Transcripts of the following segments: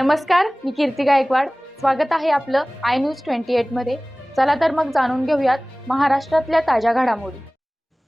नमस्कार मी कीर्ती गायकवाड. स्वागत आहे आपलं आय न्यूज ट्वेंटी एटमध्ये चला तर मग जाणून घेऊयात महाराष्ट्रातल्या ताज्या घडामोडी.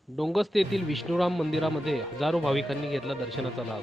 डोंगस्त येथील विष्णुराम मंदिरामध्ये हजारो भाविकांनी घेतला दर्शनाचा लाभ.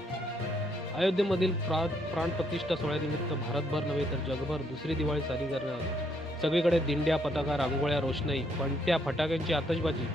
अयोध्येमधील प्रा प्राणप्रतिष्ठा सोहळ्यानिमित्त भारतभर नव्हे तर जगभर दुसरी दिवाळी साजरी करण्यात सगळीकडे दिंड्या पताका रांगोळ्या रोषणाई पणत्या फटाक्यांची आतषबाजी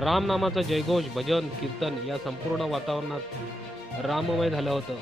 रामनामाचा जयघोष भजन कीर्तन या संपूर्ण वातावरणात राममय झालं होतं.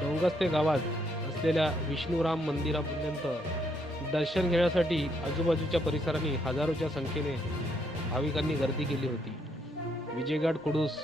डोंगस्ते गावात असलेल्या विष्णुराम मंदिरापर्यंत दर्शन घेण्यासाठी आजूबाजूच्या परिसरांनी हजारोच्या संख्येने भाविकांनी गर्दी केली होती. विजयगड कुडूस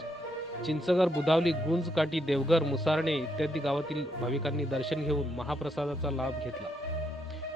चिंचगर बुधावली गुंज काठी देवघर मुसारणे इत्यादी गावातील भाविकांनी दर्शन घेऊन महाप्रसादाचा लाभ घेतला.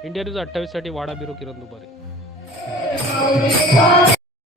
इंडिया न्यूज अठ्ठावीससाठी वाडा बिरो किरण दुपारे.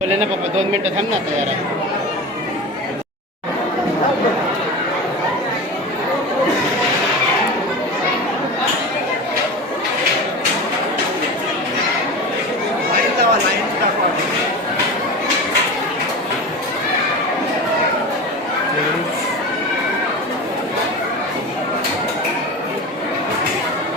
ना दोन मिनटं थांब ना तयार आहे.